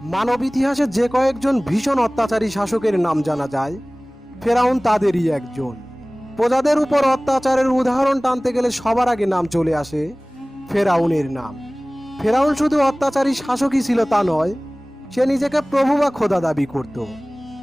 মানব ইতিহাসে যে কয়েকজন ভীষণ অত্যাচারী শাসকের নাম জানা যায়, ফেরাউন তাদেরই একজন। প্রজাদের উপর অত্যাচারের উদাহরণ টানতে গেলে সবার আগে নাম চলে আসে ফেরাউনের নাম। ফেরাউন শুধু অত্যাচারী শাসকই ছিল তা নয়, সে নিজেকে প্রভু বা খোদা দাবি করত।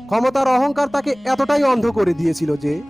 ক্ষমতার অহংকার তাকে এতটাই অন্ধ করে দিয়েছিল যে,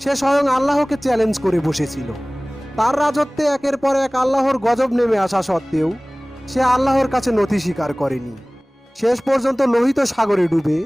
সে স্বয়ং আল্লাহকে চ্যালেঞ্জ করে বসেছিল। তার রাজত্বে একের পর এক আল্লাহর গজব নেমে আসা সত্ত্বেও, সে আল্লাহর কাছে নথি স্বীকার করেনি। শেষ পর্যন্ত লোহিত সাগরে ডুবে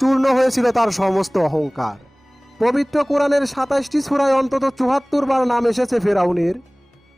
চূর্ণ হয়েছিল তার সমস্ত অহংকার। পবিত্র কোরআনের সাতাশটি সুরায় অন্তত চুয়াত্তর বার নাম এসেছে ফেরাউনের।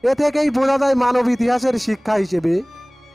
এ থেকেই বোঝা যায় মানব ইতিহাসের শিক্ষা হিসেবে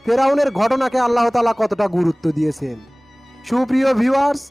ফেরাউনের ঘটনাকে আল্লাহ তালা কতটা গুরুত্ব দিয়েছেন। সুপ্রিয় ভিউয়ার্স,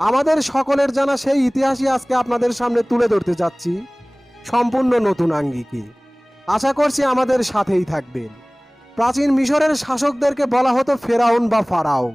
আমাদের সকলের জানা সেই ইতিহাসই আজকে আপনাদের সামনে তুলে ধরতে যাচ্ছি সম্পূর্ণ নতুন আঙ্গিকে। আশা করছি আমাদের সাথেই থাকবেন। প্রাচীন মিশরের শাসকদেরকে বলা হতো ফেরাউন বা ফারাও।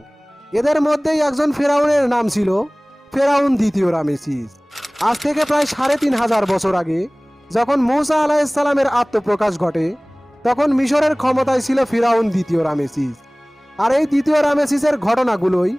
এদের মধ্যেই একজন ফেরাউনের নাম ছিল ফেরাউন দ্বিতীয় রামেসিস। আজ থেকে প্রায় সাড়ে তিন হাজার বছর আগে, যখন মৌসা আলাইসালামের আত্মপ্রকাশ ঘটে, তখন মিশরের ক্ষমতায় ছিল ফিরাউন দ্বিতীয় রামেসিস। আর এই দ্বিতীয় রামেসিসের ঘটনাগুলোই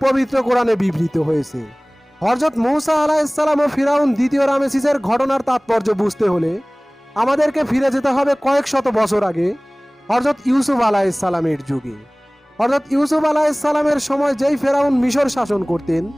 পবিত্র কোরআনে বিবৃত হয়েছে। হরজত মৌসা আলাইসালাম ও ফিরাউন দ্বিতীয় রামেসিসের ঘটনার তাৎপর্য বুঝতে হলে আমাদেরকে ফিরে যেতে হবে কয়েক শত বছর আগে হরজত ইউসুফ আলাইসালামের যুগে। হরজত ইউসুফ আলাইসালামের সময় যেই ফেরাউন মিশর শাসন করতেন,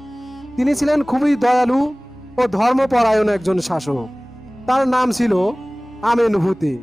তিনি ছিলেন খুবই দয়ালু ও ধর্মপরায়ণ একজন শাসক। তার নাম ছিল আমেন হুতে।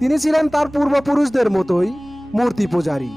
তিনি ছিলেন তার পূর্বপুরুষদের মতোই মূর্তি পূজারী।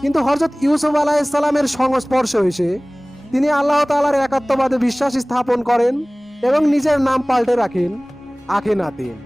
কিন্তু হরজত ইউসুফ আলাইসালামের সংস্পর্শ এসে তিনি আল্লাহ তালার একাত্মবাদে বিশ্বাস স্থাপন করেন এবং নিজের নাম পাল্টে রাখেন আখেনাতেন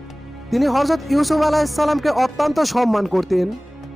তিনি হরজত ইউসুফ আলাইসাল্লামকে অত্যন্ত সম্মান করতেন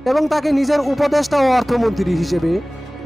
এবং তাকে নিজের উপদেষ্টা ও অর্থমন্ত্রী হিসেবে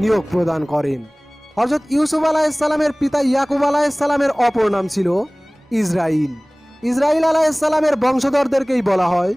নিয়োগ প্রদান করেন। হরজত ইউসুফ আলাইসাল্লামের পিতা ইয়াকুব আলাইসাল্লামের অপর নাম ছিল ইসরাইল ইসরাইল আলাইসাল্লামের বংশধরদেরকেই বলা হয়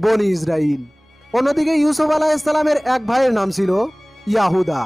বনি ইসরাইল অন্যদিকে ইউসুফ আলাইসাল্লামের এক ভাইয়ের নাম ছিল ইয়াহুদা।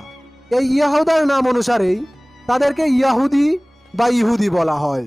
এই ইয়াহুদার নাম অনুসারেই তাদেরকে ইয়াহুদি বা ইহুদি বলা হয়।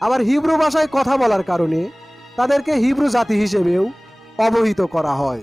আবার হিব্রু ভাষায় কথা বলার কারণে তাদেরকে হিব্রু জাতি হিসেবেও অবহিত করা হয়।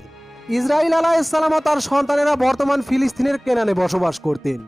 ইসরাইল আলাইসাল্লাম ও তার সন্তানেরা বর্তমান ফিলিস্তিনের কেনানে বসবাস করতেন।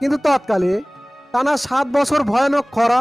কিন্তু তৎকালে টানা সাত বছর ভয়ানক খরা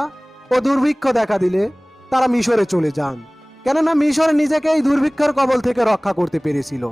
ও দুর্ভিক্ষ দেখা দিলে তারা মিশরে চলে যান। কেননা মিশর নিজেকে এই দুর্ভিক্ষের কবল থেকে রক্ষা করতে পেরেছিল।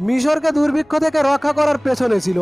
মিশরকে দুর্ভিক্ষ থেকে রক্ষা করার পেছনে ছিল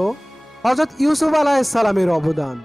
হজরত ইউসুফ আলাহিসাল্লামের অবদান।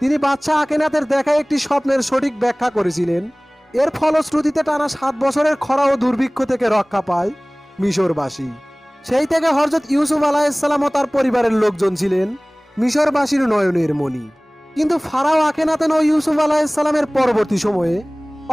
তিনি বাচ্চা আকেনাতের দেখা একটি স্বপ্নের সঠিক ব্যাখ্যা করেছিলেন এর ফলশ্রুতিতে টানা সাত বছরের খরা ও দুর্ভিক্ষ থেকে রক্ষা পায় মিশরবাসী। সেই থেকে হজরত ইউসুফ আলাহিসাল্লাম ও তার পরিবারের লোকজন ছিলেন মিশরবাসীর নয়নের মণি। কিন্তু ফারাও আকেনাতেন ও ইউসুফ আলাহিসাল্লামের পরবর্তী সময়ে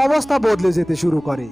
অবস্থা বদলে যেতে শুরু করে।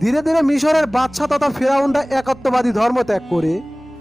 ধীরে ধীরে মিশরের বাদশা তথা ফেরাউনরা একত্ববাদী ধর্ম ত্যাগ করে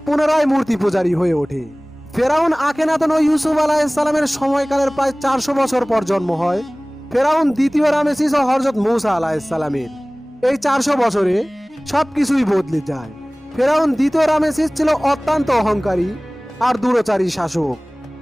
পুনরায় মূর্তি পূজারী হয়ে ওঠে। ফেরাউন আকেনাতন ও ইউসুফ আলাহিসাল্লামের সময়কালের প্রায় চারশো বছর পর জন্ম হয় ফেরাউন দ্বিতীয় রামেসিস ও হরজত মৌসা আলাহিসাল্লামের এই চারশো বছরে সব কিছুই বদলে যায়। ফেরাউন দ্বিতীয় রামেসিস ছিল অত্যন্ত অহংকারী আর দূরচারী শাসক।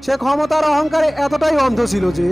সে ক্ষমতার অহংকারে এতটাই অন্ধ ছিল যে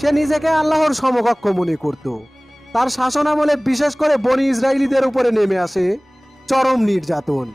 সে নিজেকে আল্লাহর সমকক্ষ মনে করত। তার শাসন আমলে বিশেষ করে বনি ইসরায়েলিদের উপরে নেমে আসে চরম নির্যাতন।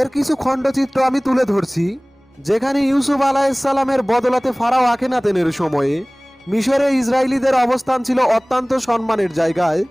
এর কিছু খণ্ডচিত্র আমি তুলে ধরছি, যেখানে ইউসুফ আলাহিসাল্লামের বদলাতে ফারাও আখেনাতেনের সময়ে মিশরে ইসরায়েলিদের অবস্থান ছিল অত্যন্ত সম্মানের জায়গায়।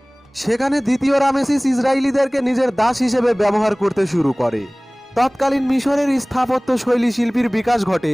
সেখানে দ্বিতীয় রামেসিস ইসরায়েলিদেরকে নিজের দাস হিসেবে ব্যবহার করতে শুরু করে। তৎকালীন মিশরের স্থাপত্য শৈলী শিল্পীর বিকাশ ঘটে।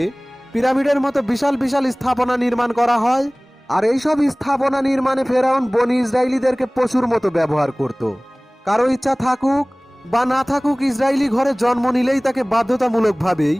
পিরামিডের মতো বিশাল বিশাল স্থাপনা নির্মাণ করা হয় আর এইসব স্থাপনা নির্মাণে ফেরাউন বনি ইসরায়েলিদেরকে পশুর মতো ব্যবহার করত। কারও ইচ্ছা থাকুক বা না থাকুক ইসরায়েলি ঘরে জন্ম নিলেই তাকে বাধ্যতামূলকভাবেই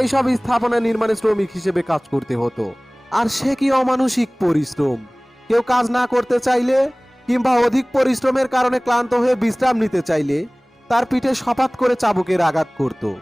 এইসব স্থাপনা নির্মাণে শ্রমিক হিসেবে কাজ করতে হতো। আর সে কি অমানসিক পরিশ্রম? কেউ কাজ না করতে চাইলে কিংবা অধিক পরিশ্রমের কারণে ক্লান্ত হয়ে বিশ্রাম নিতে চাইলে তার পিঠে সপাত করে চাবুকের আঘাত করত।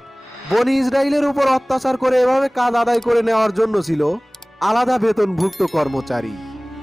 বনি ইসরায়েলের উপর অত্যাচার করে এভাবে কাজ আদায় করে নেওয়ার জন্য ছিল আলাদা বেতনভুক্ত কর্মচারী।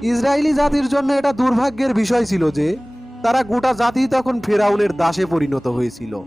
ইসরায়েলি জাতির জন্য এটা দুর্ভাগ্যের বিষয় ছিল যে তারা গোটা জাতি তখন ফেরাউনের দাসে পরিণত হয়েছিল।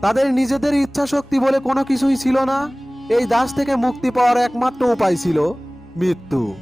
তাদের নিজেদের ইচ্ছা শক্তি বলে কোনো কিছুই ছিল না। এই দাস থেকে মুক্তি পাওয়ার একমাত্র উপায় ছিল মৃত্যু।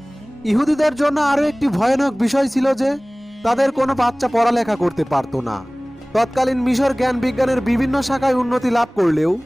ইহুদিদের জন্য আরও একটি ভয়ানক বিষয় ছিল যে, তাদের কোনো বাচ্চা পড়ালেখা করতে পারতো না। তৎকালীন মিশর জ্ঞান বিজ্ঞানের বিভিন্ন শাখায় উন্নতি লাভ করলেও,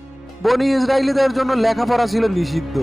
বনি ইসরায়েলিদের জন্য লেখাপড়া ছিল নিষিদ্ধ।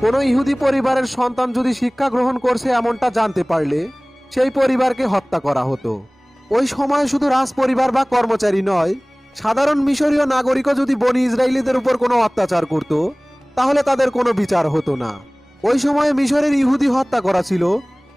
কোনো ইহুদি পরিবারের সন্তান যদি শিক্ষা গ্রহণ করছে এমনটা জানতে পারলে, সেই পরিবারকে হত্যা করা হতো। ওই সময় শুধু রাজ পরিবার বা কর্মচারী নয়, সাধারণ মিশরীয় নাগরিকও যদি বনি ইসরায়েলিদের উপর কোনো অত্যাচার করত, তাহলে তাদের কোনো বিচার হতো না। ওই সময়ে মিশরের ইহুদি হত্যা করা ছিল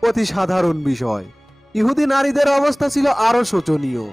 অতি সাধারণ বিষয়। ইহুদি নারীদের অবস্থা ছিল আরও শোচনীয়।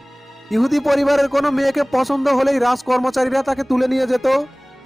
ইহুদি পরিবারের কোনো মেয়েকে পছন্দ হলেই রাজ কর্মচারীরা তাকে তুলে নিয়ে যেত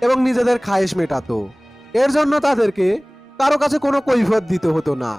এবং নিজেদের খায়েশ মেটাতো। এর জন্য তাদেরকে কারও কাছে কোনো কৈফত দিতে হতো না।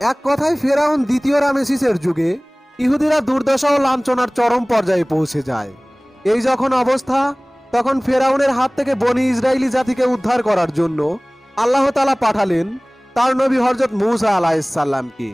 এক কথায় ফেরাউন দ্বিতীয় রামেসিসের যুগে ইহুদিরা দুর্দশা ও লাঞ্ছনার চরম পর্যায়ে পৌঁছে যায়। এই যখন অবস্থা, তখন ফেরাউনের হাত থেকে বনি ইসরায়েলি জাতিকে উদ্ধার করার জন্য আল্লাহ তালা পাঠালেন তার নবী হরজত মুসা আলাহিসাল্লামকে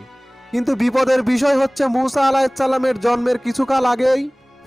কিন্তু বিপদের বিষয় হচ্ছে মুসা আলাহিসাল্লামের জন্মের কিছুকাল আগেই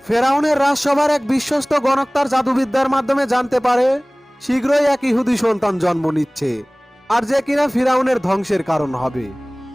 ফেরাউনের রাজসভার এক বিশ্বস্ত গণকতার জাদুবিদ্যার মাধ্যমে জানতে পারে, শীঘ্রই এক ইহুদি সন্তান জন্ম নিচ্ছে আর যে কিনা ফিরাউনের ধ্বংসের কারণ হবে।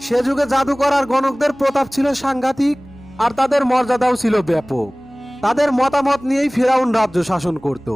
সে যুগে জাদু করার গণকদের প্রতাপ ছিল সাংঘাতিক আর তাদের মর্যাদাও ছিল ব্যাপক। তাদের মতামত নিয়েই ফেরাউন রাজ্য শাসন করত।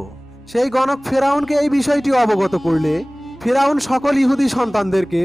সেই গণক ফেরাউনকে এই বিষয়টি অবগত করলে ফেরাউন সকল ইহুদি সন্তানদেরকে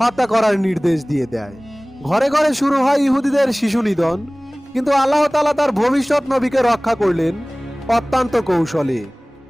হত্যা করার নির্দেশ দিয়ে দেয়। ঘরে ঘরে শুরু হয় ইহুদিদের শিশু নিধন, কিন্তু আল্লাহ তালা তার ভবিষ্যৎ নবীকে রক্ষা করলেন অত্যন্ত কৌশলে।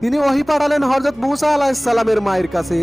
তিনি ওহি পাঠালেন হজরত মুসা আলাহিসাল্লামের মায়ের কাছে।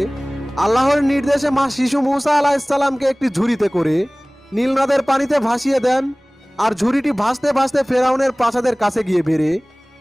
আল্লাহর নির্দেশে মা শিশু মুসা আলাহিসাল্লামকে একটি ঝুড়িতে করে নীল নদের পানিতে ভাসিয়ে দেন আর ঝুড়িটি ভাসতে ভাসতে ফেরাউনের প্রাসাদের কাছে গিয়ে বেড়ে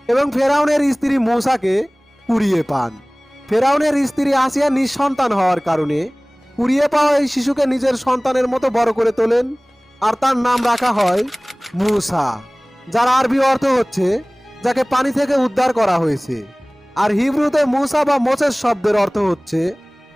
এবং ফেরাউনের স্ত্রী মূসাকে কুড়িয়ে পান। ফেরাউনের স্ত্রী আসিয়া নিঃসন্তান হওয়ার কারণে কুড়িয়ে পাওয়া এই শিশুকে নিজের সন্তানের মতো বড় করে তোলেন আর তার নাম রাখা হয় মুসা, যার আরবি অর্থ হচ্ছে, যাকে পানি থেকে উদ্ধার করা হয়েছে। আর হিব্রুতে মুসা বা মোসেস শব্দের অর্থ হচ্ছে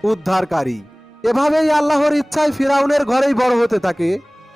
উদ্ধারকারী। এভাবেই আল্লাহর ইচ্ছায় ফিরাউনের ঘরেই বড় হতে থাকে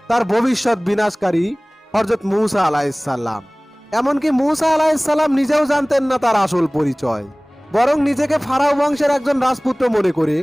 তার ভবিষ্যৎ বিনাশকারী হরজত মুসা আলাইসাল্লাম এমনকি মুসা আলাইসাল্লাম নিজেও জানতেন না তার আসল পরিচয়। বরং নিজেকে ফারাও বংশের একজন রাজপুত্র মনে করে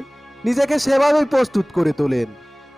নিজেকে সেভাবেই প্রস্তুত করে তোলেন।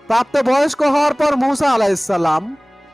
প্রাপ্ত বয়স্ক হওয়ার পর মুসা আলাইসাল্লাম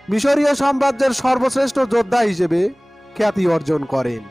মিশরীয় সাম্রাজ্যের সর্বশ্রেষ্ঠ যোদ্ধা হিসেবে খ্যাতি অর্জন করেন।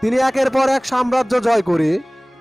তিনি একের পর এক সাম্রাজ্য জয় করে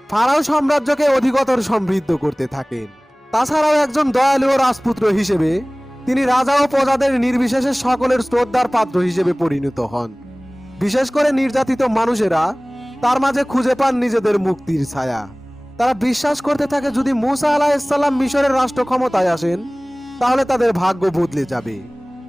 ফারাও সাম্রাজ্যকে অধিকতর সমৃদ্ধ করতে থাকেন। তাছাড়াও একজন দয়ালু রাজপুত্র হিসেবে তিনি রাজা ও প্রজাদের নির্বিশেষে সকলের শ্রদ্ধার পাত্র হিসেবে পরিণত হন। বিশেষ করে নির্যাতিত মানুষেরা তার মাঝে খুঁজে পান নিজেদের মুক্তির ছায়া। তারা বিশ্বাস করতে থাকে যদি মুসা আলাহিসাল্লাম মিশরের রাষ্ট্র ক্ষমতায় আসেন, তাহলে তাদের ভাগ্য বদলে যাবে।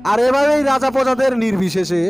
আর এভাবেই রাজা প্রজাদের নির্বিশেষে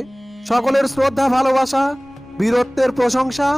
সকলের শ্রদ্ধা, ভালোবাসা, বীরত্বের প্রশংসা,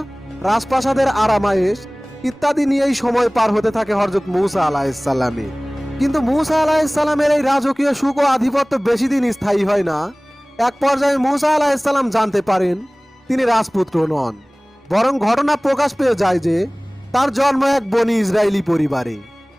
রাজপ্রাসাদের আরামায়েশ ইত্যাদি নিয়েই সময় পার হতে থাকে হরজত মুসা আলাহিসাল্লামের কিন্তু মুসা আলাহিসাল্লামের এই রাজকীয় সুখ ও আধিপত্য বেশি দিন স্থায়ী হয় না। এক পর্যায়ে মুসা আলাহিসাল্লাম জানতে পারেন তিনি রাজপুত্র নন। বরং ঘটনা প্রকাশ পেয়ে যায় যে তার জন্ম এক বনি ইসরায়েলি পরিবারে।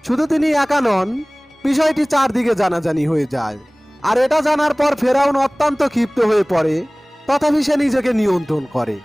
শুধু তিনি একা নন, বিষয়টি চারদিকে জানাজানি হয়ে যায়। আর এটা জানার পর ফেরাউন অত্যন্ত ক্ষিপ্ত হয়ে পড়ে, তথাপি সে নিজেকে নিয়ন্ত্রণ করে।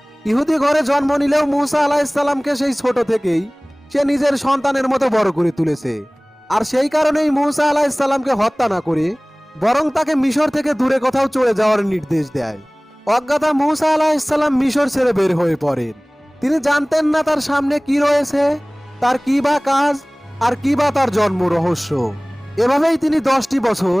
ইহুদি ঘরে জন্ম নিলেও মুসা আলাহিসাল্লামকে সেই ছোট থেকেই সে নিজের সন্তানের মতো বড় করে তুলেছে। আর সেই কারণেই মুসা আলাহিসাল্লামকে হত্যা না করে, বরং তাকে মিশর থেকে দূরে কোথাও চলে যাওয়ার নির্দেশ দেয়। অজ্ঞাতা মুসা আলাহিসাল্লাম মিশর ছেড়ে বের হয়ে পড়েন তিনি জানতেন না তার সামনে কি রয়েছে, তার কি বা কাজ, আর কি বা তার জন্ম রহস্য। এভাবেই তিনি দশটি বছর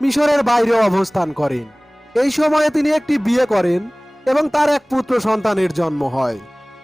মিশরের বাইরে অবস্থান করেন। এই সময়ে তিনি একটি বিয়ে করেন এবং তার এক পুত্র সন্তানের জন্ম হয়।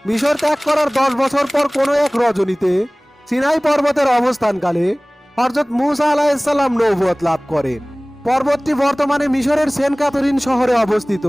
মিশর ত্যাগ করার দশ বছর পর কোনো এক রজনীতে সিনাই পর্বতের অবস্থানকালে হরজত মুসা আলাহিসাল্লাম নৌবত লাভ করেন। পর্বতটি বর্তমানে মিশরের সেন্ট ক্যাথরিন শহরে অবস্থিত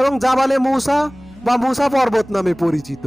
এবং জাবালে মৌসা বা মুসা পর্বত নামে পরিচিত।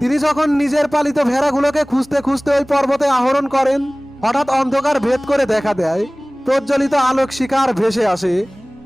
তিনি যখন নিজের পালিত ভেড়াগুলোকে খুঁজতে খুঁজতে ওই পর্বতে আহরণ করেন, হঠাৎ অন্ধকার ভেদ করে দেখা দেয়, প্রজ্বলিত আলোক শিকার ভেসে আসে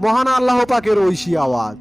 মহান আল্লাহ পাকের ঐশী আওয়াজ।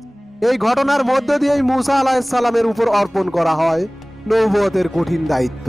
এই ঘটনার মধ্য দিয়েই মুসা আলাহিসাল্লামের উপর অর্পণ করা হয় নৌবতের কঠিন দায়িত্ব।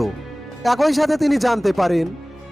একই সাথে তিনি জানতে পারেন,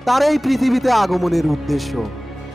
তার এই পৃথিবীতে আগমনের উদ্দেশ্য।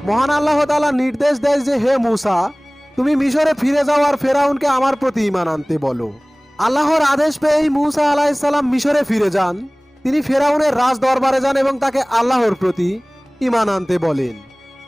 মহান আল্লাহ তালা নির্দেশ দেয় যে, হে মুসা, তুমি মিশরে ফিরে যাও আর ফেরাউনকে আমার প্রতি ইমান আনতে বলো। আল্লাহর আদেশ পেয়েই মুসা আলাহিসাল্লাম মিশরে ফিরে যান। তিনি ফেরাউনের রাজ দরবারে যান এবং তাকে আল্লাহর প্রতি ইমান আনতে বলেন।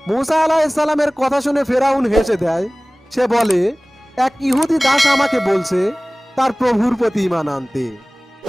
মুসা আলাহিসাল্লামের কথা শুনে ফেরাউন হেসে দেয়, সে বলে, এক ইহুদি দাস আমাকে বলছে, তার প্রভুর প্রতি ইমান আনতে।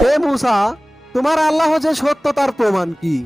হে মুসা, তোমার আল্লাহ যে সত্য, তার প্রমাণ কি?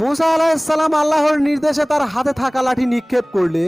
মুসা আলাহিসাল্লাম আল্লাহর নির্দেশে তার হাতে থাকা লাঠি নিক্ষেপ করলে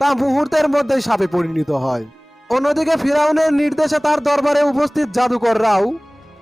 তা মুহূর্তের মধ্যেই সাপে পরিণত হয়। অন্যদিকে ফিরাউনের নির্দেশে তার দরবারে উপস্থিত জাদুকররাও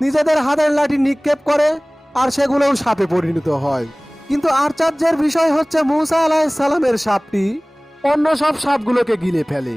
নিজেদের হাতের লাঠি নিক্ষেপ করে আর সেগুলোও সাপে পরিণত হয়। কিন্তু আশ্চর্যের বিষয় হচ্ছে মুসা আলাহিসাল্লামের সাপটি অন্য সব সাপগুলোকে গিলে ফেলে।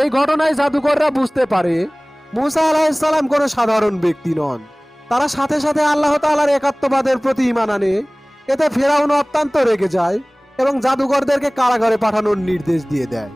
এই ঘটনায় জাদুকররা বুঝতে পারে মুসা আলাহিসাল্লাম কোনো সাধারণ ব্যক্তি নন। তারা সাথে সাথে আল্লাহ তাআলার একাত্মবাদের প্রতি ইমান আনে এতে ফেরাউন অত্যন্ত রেগে যায় এবং জাদুকরদেরকে কারাগারে পাঠানোর নির্দেশ দিয়ে দেয়।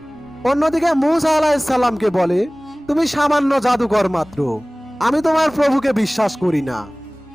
অন্যদিকে মুসা আলাহিসাল্লামকে বলে, তুমি সামান্য জাদুকর মাত্র। আমি তোমার প্রভুকে বিশ্বাস করি না।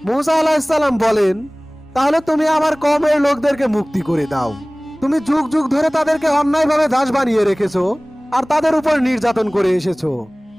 মুসা আলাহিসাল্লাম বলেন, তাহলে তুমি আমার কমের লোকদেরকে মুক্তি করে দাও। তুমি যুগ যুগ ধরে তাদেরকে অন্যায়ভাবে দাস বানিয়ে রেখেছো আর তাদের উপর নির্যাতন করে এসেছ।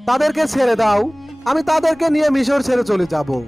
তাদেরকে ছেড়ে দাও, আমি তাদেরকে নিয়ে মিশর ছেড়ে চলে যাব।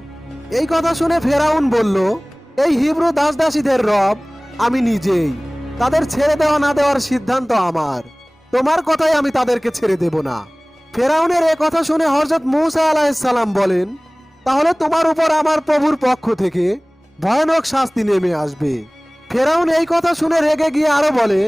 এই কথা শুনে ফেরাউন বলল এই হিব্রু দাস দাসীদের রব আমি নিজেই। তাদের ছেড়ে দেওয়া না দেওয়ার সিদ্ধান্ত আমার। তোমার কথাই আমি তাদেরকে ছেড়ে দেব না। ফেরাউনের এ কথা শুনে হযরত মূসা আলাইসাল্লাম বলেন, তাহলে তোমার উপর আমার প্রভুর পক্ষ থেকে ভয়ানক শাস্তি নেমে আসবে। ফেরাউন এই কথা শুনে রেগে গিয়ে আরও বলে,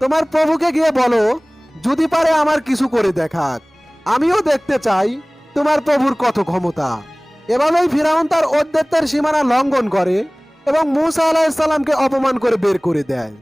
তোমার প্রভুকে গিয়ে বলো, যদি পারে আমার কিছু করে দেখাক। আমিও দেখতে চাই তোমার প্রভুর কত ক্ষমতা। এভাবেই ফিরাউন তার অধ্যত্বের সীমানা লঙ্ঘন করে। এবং মুসা আলাহিসাল্লামকে অপমান করে বের করে দেয়।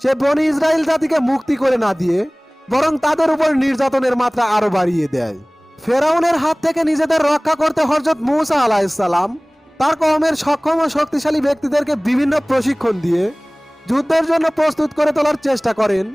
সে বনি ইসরায়েল জাতিকে মুক্তি করে না দিয়ে বরং তাদের উপর নির্যাতনের মাত্রা আরও বাড়িয়ে দেয়। ফেরাউনের হাত থেকে নিজেদের রক্ষা করতে হরজত মুসা আলাহিসাল্লাম তার কমের সক্ষম ও শক্তিশালী ব্যক্তিদেরকে বিভিন্ন প্রশিক্ষণ দিয়ে যুদ্ধের জন্য প্রস্তুত করে তোলার চেষ্টা করেন।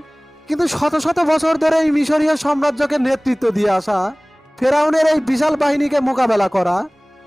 কিন্তু শত শত বছর ধরে এই মিশরীয় সাম্রাজ্যকে নেতৃত্ব দিয়ে আসা ফেরাউনের এই বিশাল বাহিনীকে মোকাবেলা করা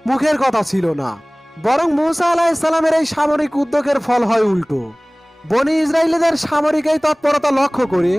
মুখের কথা ছিল না। বরং মুসা আলাহিসাল্লামের এই সামরিক উদ্যোগের ফল হয় উল্টো। বনি ইসরায়েলিদের সামরিক এই তৎপরতা লক্ষ্য করে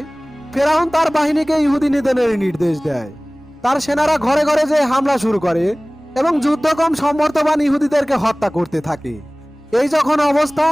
ফেরাউন তার বাহিনীকে ইহুদি নিধনের নির্দেশ দেয়। তার সেনারা ঘরে ঘরে যে হামলা শুরু করে এবং যুদ্ধকম সমর্থবান ইহুদিদেরকে হত্যা করতে থাকে। এই যখন অবস্থা,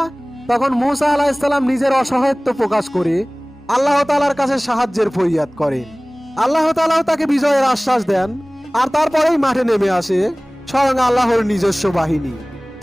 তখন মুসা আলাহিসাল্লাম নিজের অসহায়ত্ব প্রকাশ করে আল্লাহ তালার কাছে সাহায্যের ফরিয়াদ করেন। আল্লাহ তালাও তাকে বিজয়ের আশ্বাস দেন আর তারপরেই মাঠে নেমে আসে, স্বয়ং আল্লাহর নিজস্ব বাহিনী।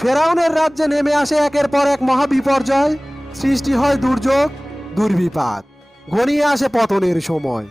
ফেরাউনের রাজ্যে নেমে আসে একের পর এক মহাবিপর্যয়। সৃষ্টি হয় দুর্যোগ, দুর্বিপাক। ঘনিয়ে আসে পতনের সময়।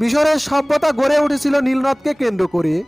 মিশরের সভ্যতা গড়ে উঠেছিল নীলনদকে কেন্দ্র করে।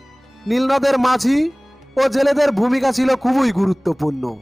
নীলনদের মাঝি ও জেলেদের ভূমিকা ছিল খুবই গুরুত্বপূর্ণ।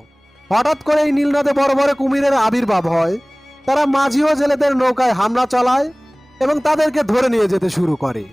হঠাৎ করে এই নীলনদে বড় বড় কুমিরের আবির্ভাব হয়। তারা মাঝি ও জেলেদের নৌকায় হামলা চালায় এবং তাদেরকে ধরে নিয়ে যেতে শুরু করে।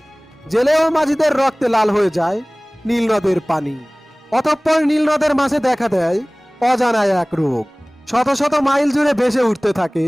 জেলে ও মাঝিদের রক্তে লাল হয়ে যায় নীলনদের পানি। অতঃপর নীলনদের মাঝে দেখা দেয় অজানায় এক রোগ শত শত মাইল জুড়ে ভেসে উঠতে থাকে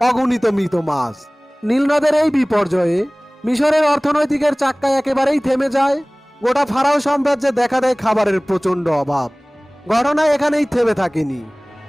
অগণিত মৃত মাছ। নীলনদের এই বিপর্যয়ে মিশরের অর্থনৈতিকের চাক্কা একেবারেই থেমে যায় গোটা ফারাও সাম্রাজ্যে দেখা দেয় খাবারের প্রচণ্ড অভাব। ঘটনা এখানেই থেমে থাকেনি।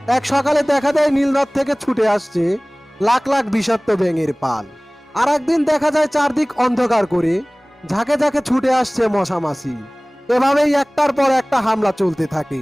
এক সকালে দেখা দেয় নীলনদ থেকে ছুটে আসছে লাখ লাখ বিষাক্ত ব্যাঙের পাল। আর একদিন দেখা যায় চারদিক অন্ধকার করে ঝাঁকে ঝাঁকে ছুটে আসছে মশামাছি। এভাবেই একটার পর একটা হামলা চলতে থাকে।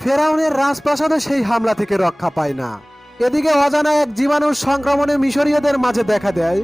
ফেরাউনের রাজপ্রাসাদে সেই হামলা থেকে রক্ষা পায় না। এদিকে অজানা এক জীবাণুর সংক্রমণে মিশরীয়দের মাঝে দেখা দেয়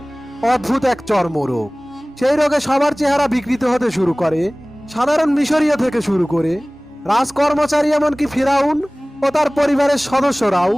অদ্ভুত এক চর্মরোগ। সেই রোগে সবার চেহারা বিকৃত হতে শুরু করে, সাধারণ মিশরীয় থেকে শুরু করে, রাজকর্মচারী এমনকি ফিরাউন ও তার পরিবারের সদস্যরাও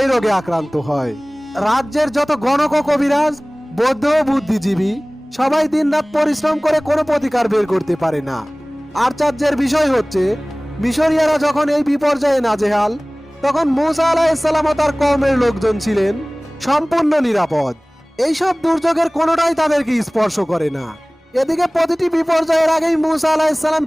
এই রোগে আক্রান্ত হয়। রাজ্যের যত গণক কবিরাজ, বৌদ্ধ বুদ্ধিজীবী সবাই দিনরাত পরিশ্রম করে কোনো প্রতিকার বের করতে পারে না। আশ্চর্যের বিষয় হচ্ছে, মিশরীয়রা যখন এই বিপর্যয়ে নাজেহাল, তখন মুসা আলাহিসাল্লাম ও তার কমের লোকজন ছিলেন সম্পূর্ণ নিরাপদ। এইসব দুর্যোগের কোনোটাই তাদেরকে স্পর্শ করে না। এদিকে প্রতিটি বিপর্যয়ের আগেই মুসা আলাহিসাল্লাম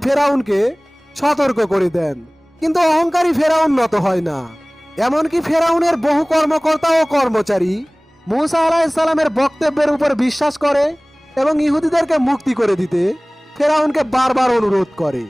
ফেরাউনকে সতর্ক করে দেন। কিন্তু অহংকারী ফেরাউন নত হয় না। এমনকি ফেরাউনের বহু কর্মকর্তা ও কর্মচারী মুসা আলাহিসাল্লামের বক্তব্যের উপর বিশ্বাস করে এবং ইহুদিদেরকে মুক্তি করে দিতে ফেরাউনকে বারবার অনুরোধ করে।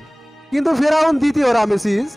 কিন্তু ফেরাউন দ্বিতীয় রামেসিস,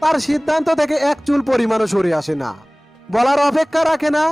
তার সিদ্ধান্ত থেকে এক চুল পরিমাণও সরে আসে না। বলার অপেক্ষা রাখে না,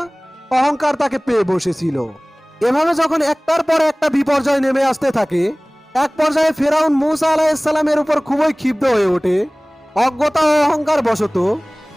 অহংকার তাকে পেয়ে বসেছিল। এভাবে যখন একটার পর একটা বিপর্যয় নেমে আসতে থাকে, এক পর্যায়ে ফেরাউন মুসা আলাহিসাল্লামের উপর খুবই ক্ষিপ্ত হয়ে ওঠে। অজ্ঞতা ও অহংকার বশত,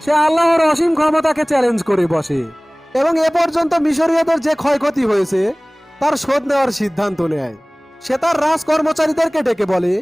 সে আল্লাহর অসীম ক্ষমতাকে চ্যালেঞ্জ করে বসে এবং এ পর্যন্ত মিশরীয়দের যে ক্ষয়ক্ষতি হয়েছে, তার শোধ নেওয়ার সিদ্ধান্ত নেয়। সে তার রাজ কর্মচারীদেরকে ডেকে বলে,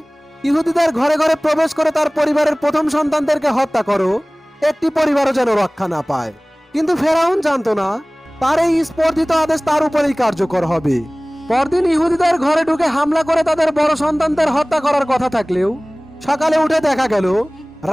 ইহুদিদের ঘরে ঘরে প্রবেশ করে তার পরিবারের প্রথম সন্তানদেরকে হত্যা করো, একটি পরিবারও যেন রক্ষা না পায়। কিন্তু ফেরাউন জানতো না, তার এই স্পর্ধিত আদেশ তার উপরেই কার্যকর হবে। পরদিন ইহুদিদের ঘরে ঢুকে হামলা করে তাদের বড় সন্তানদের হত্যা করার কথা থাকলেও, সকালে উঠে দেখা গেল,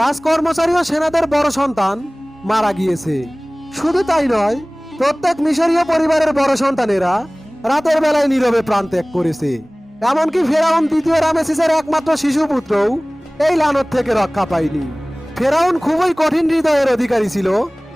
রাজকর্মচারী ও সেনাদের বড় সন্তান মারা গিয়েছে। শুধু তাই নয়, প্রত্যেক মিশরীয় পরিবারের বড় সন্তানেরা রাতের বেলায় নীরবে প্রাণ ত্যাগ করেছে। এমনকি ফেরাউন দ্বিতীয় রামেসিসের একমাত্র শিশুপুত্রও এই লানত থেকে রক্ষা পায়নি। ফেরাউন খুবই কঠিন হৃদয়ের অধিকারী ছিল,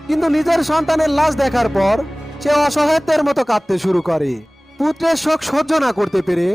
কিন্তু নিজের সন্তানের লাশ দেখার পর সে অসহায়ত্বের মতো কাঁদতে শুরু করে। পুত্রের শোক সহ্য না করতে পেরে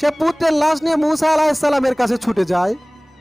সে পুত্রের লাশ নিয়ে মুসা আলাহিসাল্লামের কাছে ছুটে যায়।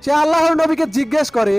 সে আল্লাহর নবীকে জিজ্ঞেস করে,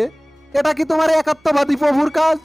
এটা কি তোমার একাত্মবাদী প্রভুর কাজ?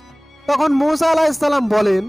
তখন মুসা আলাহিসাল্লাম বলেন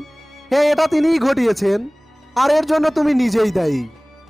হে এটা তিনিই ঘটিয়েছেন, আর এর জন্য তুমি নিজেই দায়ী।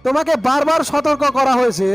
তোমাকে বারবার সতর্ক করা হয়েছে,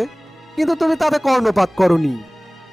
কিন্তু তুমি তাতে কর্ণপাত করনি।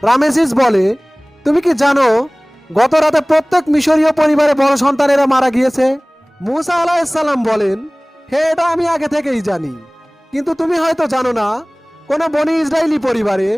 রামেসিস বলে, তুমি কি জানো, গত রাতে প্রত্যেক মিশরীয় পরিবারে বড় সন্তানেরা মারা গিয়েছে? মুসা আলাহিসাল্লাম বলেন, হে, এটা আমি আগে থেকেই জানি। কিন্তু তুমি হয়তো জানো না, কোনো বনি ইসরায়েলি পরিবারে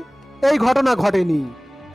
এই ঘটনা ঘটেনি।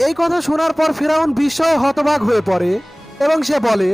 এই কথা শোনার পর ফেরাউন বিস্ময়ে হতবাক হয়ে পড়ে এবং সে বলে,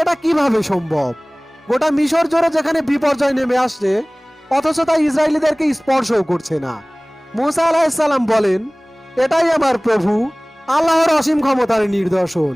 এটা কীভাবে সম্ভব? গোটা মিশর জোরে যেখানে বিপর্যয় নেমে আসছে অথচ তা ইসরায়েলিদেরকে স্পর্শও করছে না। মুসা আলাহিসাল্লাম বলেন, এটাই আমার প্রভু, আল্লাহর অসীম ক্ষমতার নিদর্শন।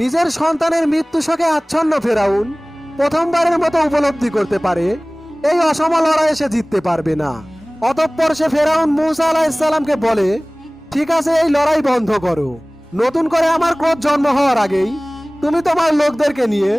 নিজের সন্তানের মৃত্যু শোকে আচ্ছন্ন ফেরাউন প্রথমবারের মতো উপলব্ধি করতে পারে, এই অসম লড়াই সে জিততে পারবে না। অতঃপর সে ফেরাউন মুসা আলাহিসাল্লামকে বলে, ঠিক আছে, এই লড়াই বন্ধ করো। নতুন করে আমার ক্রোধ জন্ম হওয়ার আগেই তুমি তোমার লোকদেরকে নিয়ে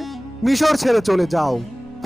মিশর ছেড়ে চলে যাও।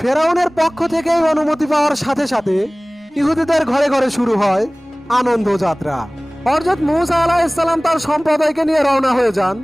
ফেরাউনের পক্ষ থেকে অনুমতি পাওয়ার সাথে সাথে ইহুদিদের ঘরে ঘরে শুরু হয় আনন্দ যাত্রা। হরজত মুসা আলাহিসাল্লাম তার সম্প্রদায়কে নিয়ে রওনা হয়ে যান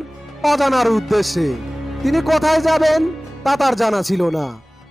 অজানার উদ্দেশ্যে। তিনি কোথায় যাবেন তা তার জানা ছিল না।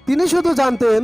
তিনি শুধু জানতেন,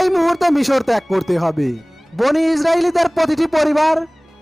এই মুহূর্তে মিশর ত্যাগ করতে হবে। বনি ইসরায়েলিদের প্রতিটি পরিবার,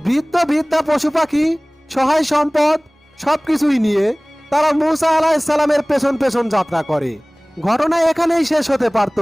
বৃদ্ধ, বৃদ্ধা, পশু পাখি, সহায় সম্পদ, সবকিছুই নিয়ে তারা মুসা আলাহিসাল্লামের পেছন পেছন যাত্রা করে। ঘটনা এখানেই শেষ হতে পারত,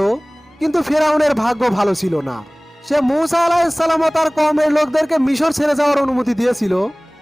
কিন্তু ফেরাউনের ভাগ্য ভালো ছিল না। সে মুসা আলাহিসাল্লাম তার কমের লোকদেরকে মিশর ছেড়ে যাওয়ার অনুমতি দিয়েছিল,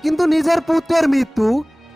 কিন্তু নিজের পুত্রের মৃত্যু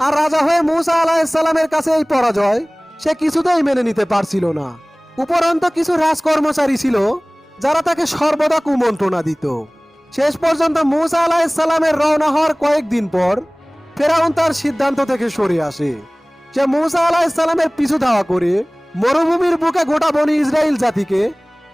আর রাজা হয়ে মুসা আলাহিসাল্লামের কাছে এই পরাজয় সে কিছুতেই মেনে নিতে পারছিল না। উপরন্ত কিছু রাজকর্মচারী ছিল, যারা তাকে সর্বদা কুমন্ত্রণা দিত। শেষ পর্যন্ত মুসা আলাহিসাল্লামের রওনা হওয়ার কয়েকদিন পর ফেরাউন তার সিদ্ধান্ত থেকে সরে আসে। সে মুসা আলাহিসাল্লামের পিছু ধাওয়া করে মরুভূমির বুকে গোটা বনি ইসরায়েল জাতিকে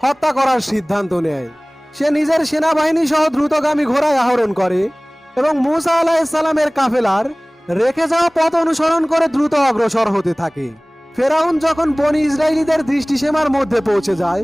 হত্যা করার সিদ্ধান্ত নেয়। সে নিজের সেনাবাহিনী সহ দ্রুতগামী ঘোড়ায় আহরণ করে এবং মুসা আলাহিসাল্লামের কাফেলার রেখে যাওয়া পথ অনুসরণ করে দ্রুত অগ্রসর হতে থাকে। ফেরাউন যখন বনি ইসরায়েলিদের দৃষ্টিসীমার মধ্যে পৌঁছে যায়,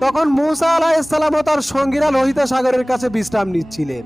তখন মুসা আলাহিসাল্লাম ও তার সঙ্গীরা লোহিত সাগরের কাছে বিশ্রাম নিচ্ছিলেন।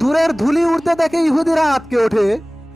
দূরের ধুলি উঠতে দেখে ইহুদিরা আটকে ওঠে।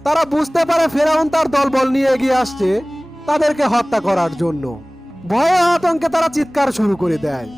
তারা বুঝতে পারে ফেরাউন তার দলবল নিয়ে এগিয়ে আসছে। তাদেরকে হত্যা করার জন্য। ভয়ে আতঙ্কে তারা চিৎকার শুরু করে দেয়।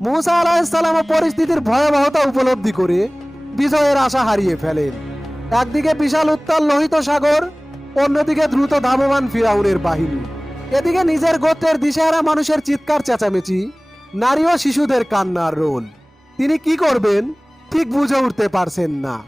মুসা আলাহিসাল্লাম পরিস্থিতির ভয়াবহতা উপলব্ধি করে বিজয়ের আশা হারিয়ে ফেলেন। একদিকে বিশাল উত্তাল লোহিত সাগর, অন্যদিকে দ্রুত ধাবমান ফিরাউনের বাহিনী। এদিকে নিজের গোত্রের দিশেহারা মানুষের চিৎকার চেঁচামেচি, নারী ও শিশুদের কান্নার রোল। তিনি কি করবেন, ঠিক বুঝে উঠতে পারছেন না।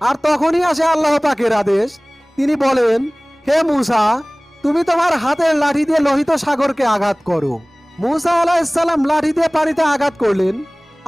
আর তখনই আসে আল্লাহ পাকের আদেশ। তিনি বলেন, হে মুসা তুমি তোমার হাতের লাঠি দিয়ে লোহিত সাগরকে আঘাত করো। মুসা আলাহিসাল্লাম লাঠি দিয়ে পানিতে আঘাত করলেন,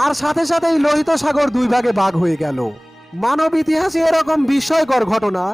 আর সাথে সাথেই লোহিত সাগর দুই ভাগে ভাগ হয়ে গেল। মানব ইতিহাসে এরকম বিস্ময়কর ঘটনা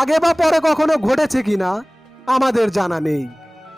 আগে বা পরে কখনো ঘটেছে কিনা, আমাদের জানা নেই।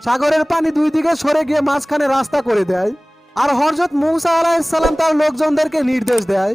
সাগরের পানি দুই দিকে সরে গিয়ে মাঝখানে রাস্তা করে দেয়, আর হরজত মৌসা আলাহিসাল্লাম তার লোকজনদেরকে নির্দেশ দেয়,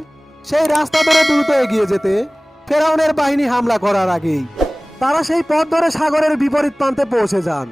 সেই রাস্তা ধরে দ্রুত এগিয়ে যেতে ফেরাউনের বাহিনী হামলা করার আগেই। তারা সেই পথ ধরে সাগরের বিপরীত প্রান্তে পৌঁছে যান।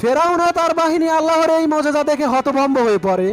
ফেরাউন ও তার বাহিনী আল্লাহর এই মজেজা দেখে হতভম্ব হয়ে পড়ে।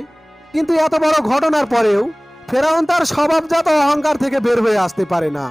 কিন্তু এত বড় ঘটনার পরেও ফেরাউন তার স্বভাবজাত অহংকার থেকে বের হয়ে আসতে পারে না।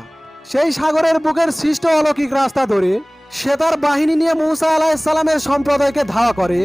সেই সাগরের বুকের সৃষ্ট অলৌকিক রাস্তা ধরে সে তার বাহিনী নিয়ে মৌসা আলাহিসাল্লামের সম্প্রদায়কে ধাওয়া করে।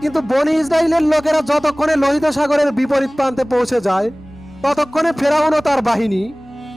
কিন্তু বনি ইসরায়েলের লোকেরা যতক্ষণে লোহিত সাগরের বিপরীত প্রান্তে পৌঁছে যায়, ততক্ষণে ফেরাউন ও তার বাহিনী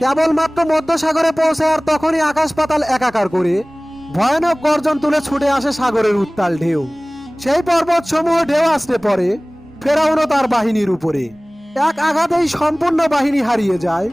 কেবলমাত্র মধ্য সাগরে পৌঁছে আর তখনই আকাশ পাতাল একাকার করে ভয়ানক গর্জন তুলে ছুটে আসে সাগরের উত্তাল ঢেউ। সেই পর্বত সমূহ ঢেউ আসতে পরে ফেরাউন তার বাহিনীর উপরে। এক আঘাতেই সম্পূর্ণ বাহিনী হারিয়ে যায়,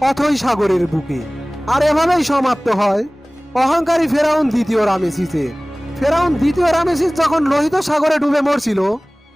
অথই সাগরের বুকে। আর এভাবেই সমাপ্ত হয় অহংকারী ফেরাউন দ্বিতীয় রামেসিসে। ফেরাউন দ্বিতীয় রামেসিস যখন লোহিত সাগরে ডুবে মরছিল,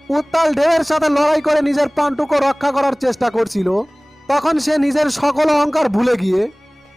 উত্তাল ঢেউয়ের সাথে লড়াই করে নিজের পানটুকু রক্ষা করার চেষ্টা করছিল, তখন সে নিজের সকল অহংকার ভুলে গিয়ে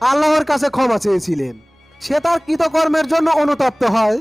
আল্লাহর কাছে ক্ষমা চেয়েছিলেন। সে তার কৃতকর্মের জন্য অনুতপ্ত হয়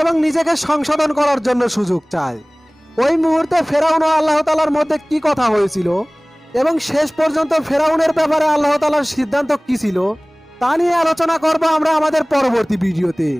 এবং নিজেকে সংশোধন করার জন্য সুযোগ চায়। ওই মুহূর্তে ফেরাউন ও আল্লাহ তালার মধ্যে কি কথা হয়েছিল এবং শেষ পর্যন্ত ফেরাউনের ব্যাপারে আল্লাহ তালার সিদ্ধান্ত কি ছিল, তা নিয়ে আলোচনা করব আমরা আমাদের পরবর্তী ভিডিওতে।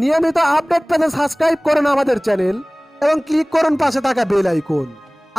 নিয়মিত আপডেট পেতে সাবস্ক্রাইব করুন আমাদের চ্যানেল এবং ক্লিক করুন পাশে থাকা বেল আইকন।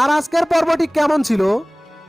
আর আজকের পর্বটি কেমন ছিল,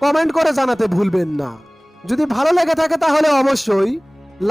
কমেন্ট করে জানাতে ভুলবেন না। যদি ভালো লেগে থাকে তাহলে অবশ্যই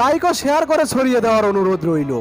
লাইক ও শেয়ার করে ছড়িয়ে দেওয়ার অনুরোধ রইল।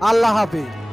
আল্লাহ হাফেজ।